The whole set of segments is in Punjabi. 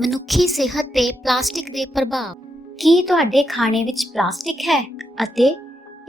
ਮਨੁੱਖੀ ਸਿਹਤ ਤੇ ਪਲਾਸਟਿਕ ਦੇ ਪ੍ਰਭਾਵ। ਕੀ ਤੁਹਾਡੇ ਖਾਣੇ ਵਿੱਚ ਪਲਾਸਟਿਕ ਹੈ? ਅਤੇ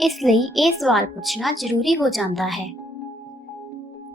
ਇਸ ਲਈ ਇਹ ਸਵਾਲ ਪੁੱਛਣਾ ਜ਼ਰੂਰੀ ਹੋ ਜਾਂਦਾ ਹੈ।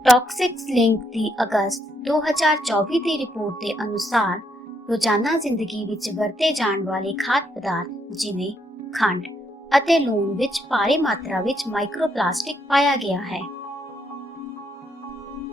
ਟੌਕਸਿਕਸ ਲਿੰਕ ਦੀ ਅਗਸਤ 2024 ਦੀ ਰਿਪੋਰਟ ਦੇ ਅਨੁਸਾਰ ਰੋਜ਼ਾਨਾ ਜ਼ਿੰਦਗੀ ਵਿੱਚ ਵਰਤੇ ਜਾਣ ਵਾਲੇ ਖਾਦ ਪਦਾਰਥ ਜਿਵੇਂ ਖੰਡ ਅਤੇ ਲੂਣ ਵਿੱਚ ਭਾਰੀ ਮਾਤਰਾ ਵਿੱਚ ਮਾਈਕਰੋਪਲਾਸਟਿਕ ਪਾਇਆ ਗਿਆ ਹੈ।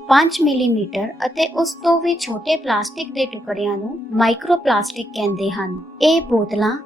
5 ਮਿਲੀਮੀਟਰ ਅਤੇ ਉਸ ਤੋਂ ਵੀ ਛੋਟੇ ਪਲਾਸਟਿਕ ਦੇ ਟੁਕੜਿਆਂ ਨੂੰ ਮਾਈਕਰੋਪਲਾਸਟਿਕ ਕਹਿੰਦੇ ਹਨ। ਇਹ ਬੋਤਲਾਂ,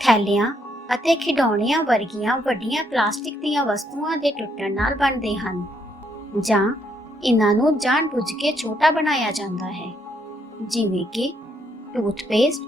ਥੈਲਿਆਂ ਅਤੇ ਖਿਡੌਣਿਆਂ ਵਰਗੀਆਂ ਵੱਡੀਆਂ ਪਲਾਸਟਿਕ ਦੀਆਂ ਵਸਤੂਆਂ ਦੇ ਟੁੱਟਣ ਨਾਲ ਬਣਦੇ ਹਨ ਜਾਂ ਇਹਨਾਂ ਨੂੰ ਜਾਣਬੁੱਝ ਕੇ ਛੋਟਾ ਬਣਾਇਆ ਜਾਂਦਾ ਹੈ। ਜਿਵੇਂ ਕਿ ਟੂਥਪੇਸਟ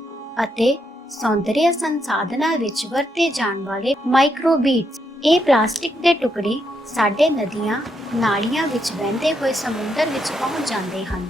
ਅਤੇ ਸੌਂਦਰਯ ਸੰਸਾਧਨਾਂ ਵਿੱਚ ਵਰਤੇ ਜਾਣ ਵਾਲੇ ਮਾਈਕਰੋਬੀਟਸ। ਇਹ ਪਲਾਸਟਿਕ ਦੇ ਟੁਕੜੇ ਸਾਡੇ ਨਦੀਆਂ ਨਾਲੀਆਂ ਵਿੱਚ ਵਹਿੰਦੇ ਹੋਏ ਸਮੁੰਦਰ ਵਿੱਚ ਪਹੁੰਚ ਜਾਂਦੇ ਹਨ।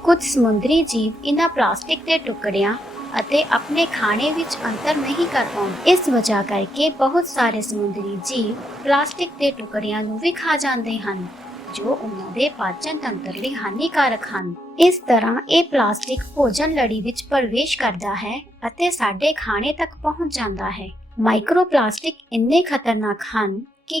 ਕੁਝ ਸਮੁੰਦਰੀ ਜੀਵ ਇਹਨਾਂ ਪਲਾਸਟਿਕ ਦੇ ਟੁਕੜਿਆਂ ਅਤੇ ਆਪਣੇ ਖਾਣੇ ਵਿੱਚ ਅੰਤਰ ਨਹੀਂ ਕਰ ਪਾਉਂਦੇ। ਇਸ ਵਜ੍ਹਾ ਕਰਕੇ ਬਹੁਤ ਸਾਰੇ ਸਮੁੰਦਰੀ ਜੀਵ ਪਲਾਸਟਿਕ ਦੇ ਟੁਕੜਿਆਂ ਨੂੰ ਵੀ ਖਾ ਜਾਂਦੇ ਹਨ, ਜੋ ਉਹਨਾਂ ਦੇ ਪਾਚਨ ਤੰਤਰ ਲਈ ਹਾਨੀਕਾਰਕ ਹਨ। ਇਸ ਤਰ੍ਹਾਂ ਇਹ ਪਲਾਸਟਿਕ ਭੋਜਨ ਲੜੀ ਵਿੱਚ ਪ੍ਰਵੇਸ਼ ਕਰਦਾ ਹੈ ਅਤੇ ਸਾਡੇ ਖਾਣੇ ਤੱਕ ਪਹੁੰਚ ਜਾਂਦਾ ਹੈ। ਮਾਈਕਰੋਪਲਾਸਟਿਕ ਇੰਨੇ ਖਤਰਨਾਕ ਹਨ ਕਿ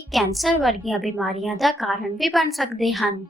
ਕੈਂਸਰ ਵਰਗੀਆਂ ਬਿਮਾਰੀਆਂ ਦਾ ਕਾਰਨ ਵੀ ਬਣ ਸਕਦੇ ਹਨ।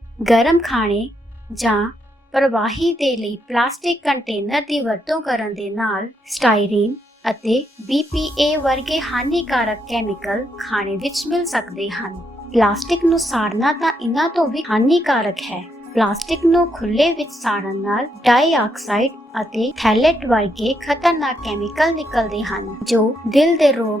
ਗਰਮ ਖਾਣੇ ਜਾਂ ਪ੍ਰਵਾਹੀ ਦੇ ਲਈ ਪਲਾਸਟਿਕ ਕੰਟੇਨਰ ਦੀ ਵਰਤੋਂ ਕਰਨ ਦੇ ਨਾਲ ਸਟਾਈਰੀਨ ਅਤੇ BPA ਵਰਗੇ ਹਾਨੀਕਾਰਕ ਕੈਮੀਕਲ ਖਾਣੇ ਵਿੱਚ ਮਿਲ ਸਕਦੇ ਹਨ। ਪਲਾਸਟਿਕ ਨੂੰ ਸਾੜਨਾ ਤਾਂ ਇਹਨਾਂ ਤੋਂ ਵੀ ਹਾਨੀਕਾਰਕ ਹੈ। ਪਲਾਸਟਿਕ ਨੂੰ ਖੁੱਲੇ ਵਿੱਚ ਸਾੜਨ ਨਾਲ ਡਾਈਆਕਸਾਈਡ ਅਤੇ ਥੈਲੇਟ ਵਰਗੇ ਖਤਰਨਾਕ ਕੈਮੀਕਲ ਨਿਕਲਦੇ ਹਨ, ਜੋ ਦਿਲ ਦੇ ਰੋਗ,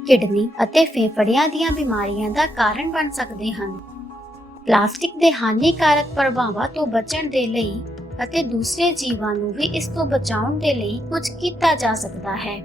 ਕਿਡਨੀ ਅਤੇ ਫੇਫੜਿਆਂ ਦੀਆਂ ਬਿਮਾਰੀਆਂ ਦਾ ਕਾਰਨ ਬਣ ਸਕਦੇ ਹਨ। ਪਲਾਸਟਿਕ ਦੇ ਹਾਨੀਕਾਰਕ ਪ੍ਰਭਾਵਾਂ ਤੋਂ ਬਚਣ ਦੇ ਲਈ ਅਤੇ ਦੂਸਰੇ ਜੀਵਾਂ ਨੂੰ ਵੀ ਇਸ ਤੋਂ ਬਚਾਉਣ ਦੇ ਲਈ ਕੁਝ ਕੀਤਾ ਜਾ ਸਕਦਾ ਹੈ।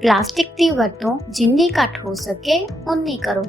ਪਲਾਸਟਿਕ ਦੀ ਵਰਤੋਂ ਜਿੰਨੀ ਘੱਟ ਹੋ ਸਕੇ ਉਨੀ ਕਰੋ।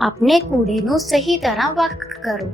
ਆਪਣੇ ਕੂੜੇ ਨੂੰ ਸਹੀ ਤਰ੍ਹਾਂ ਵੱਖ ਕਰੋ।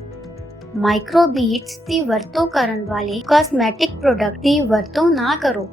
ਮਾਈਕਰੋਬੀਟਸ ਦੀ ਵਰਤੋਂ ਕਰਨ ਵਾਲੇ ਕਾਸਮੈਟਿਕ ਪ੍ਰੋਡਕਟ ਦੀ ਵਰਤੋਂ ਨਾ ਕਰੋ।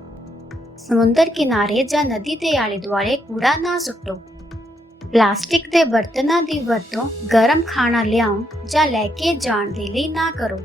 ਸਮੁੰਦਰ ਕਿਨਾਰੇ ਜਾਂ ਨਦੀ ਦੇ ਆਲੇ ਦੁਆਲੇ ਕੂੜਾ ਨਾ ਸੁੱਟੋ। ਪਲਾਸਟਿਕ ਦੇ ਬਰਤਨਾਂ ਦੀ ਵਰਤੋਂ ਗਰਮ ਖਾਣਾ ਲਿਆਉਣ ਜਾਂ ਲੈ ਕੇ ਜਾਣ ਦੇ ਲਈ ਨਾ ਕਰੋ।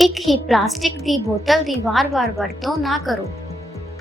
ਇੱਕ ਹੀ ਪਲਾਸਟਿਕ ਦੀ ਬੋਤਲ ਦੀ ਵਾਰ-ਵਾਰ ਵਰਤੋਂ ਨਾ ਕਰੋ।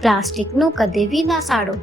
ਪਲਾਸਟਿਕ ਨੂੰ ਕਦੇ ਵੀ ਨਾ ਸਾੜੋ।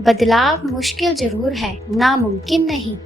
ਬਦਲਾਵ ਮੁਸ਼ਕਿਲ ਜ਼ਰੂਰ ਹੈ ਨਾ ਮੁਮਕਿਨ ਨਹੀਂ।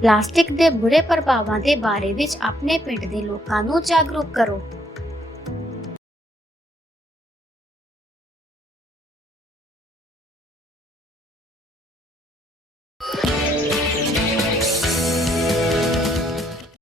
ਪਲਾਸਟਿਕ ਦੇ ਬੁਰੇ ਪ੍ਰਭਾਵਾਂ ਦੇ ਬਾਰੇ ਵਿੱਚ ਆਪਣੇ ਪਿੰਡ ਦੇ ਲੋਕਾਂ ਨੂੰ ਜਾਗਰੂਕ ਕਰੋ।